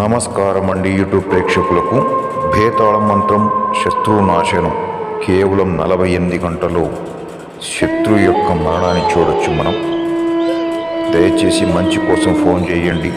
నమస్కారం అండి యూట్యూబ్ ప్రేక్షకులకు. భేతాళం మంత్రం శత్రువు నాశనం కేవలం నలభై ఎనిమిది గంటలు శత్రువు యొక్క మరణాన్ని చూడొచ్చు మనం. దయచేసి మంచి కోసం ఫోన్ చేయండి.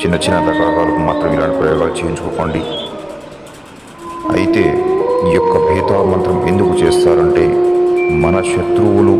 చిన్న చిన్న రకాలకు మాత్రం ఇలాంటి ప్రయోగాలు చేయించుకోకండి. అయితే ఈ యొక్క భేతాళ మంత్రం ఎందుకు చేస్తారంటే మన శత్రువులు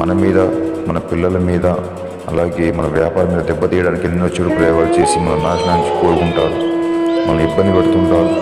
మన మీద మన పిల్లల మీద అలాగే మన వ్యాపారం మీద దెబ్బతీయడానికి ఎన్నో చెడు ప్రయోగాలు చేసి మన నాశనానికి కోరుకుంటారు మన ఇబ్బంది పెడుతుంటారు.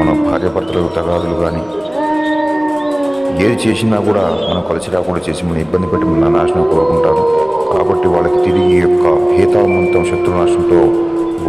మన భార్యాభర్తలకు తగాదులు కానీ ఏది చేసినా కూడా మనం కలిసి రాకుండా చేసి మన ఇబ్బంది పెట్టి మన నాశనం కోరుకుంటారు. కాబట్టి వాళ్ళకి తిరిగి యొక్క యొక్క భేతాళమంతం శత్రునాశనంతో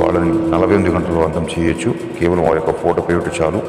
వాళ్ళని నలభై ఎనిమిది గంటలు అంతం చేయొచ్చు. కేవలం వారి యొక్క ఫోటో పేరు చాలు.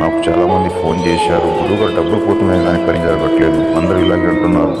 నాకు చాలామంది ఫోన్ చేశారు. గురువుగారు డబ్బులు పోతున్నాయి కానీ పని జరగట్లేదు. అందరూ ఇలాగే అంటున్నారు.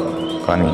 కానీ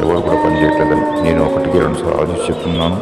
ఎవరు కూడా పని చేయట్లేదని నేను ఒకటికి రెండు సార్లు ఆలోచించి చెప్తున్నాను.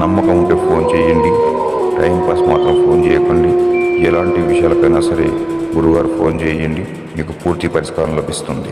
నమ్మకం ఉంటే ఫోన్ చేయండి. టైం పాస్ మాత్రం ఫోన్ చేయకండి. ఎలాంటి విషయాలకైనా సరే గురువారు ఫోన్ చేయండి. మీకు పూర్తి పరిష్కారం లభిస్తుంది.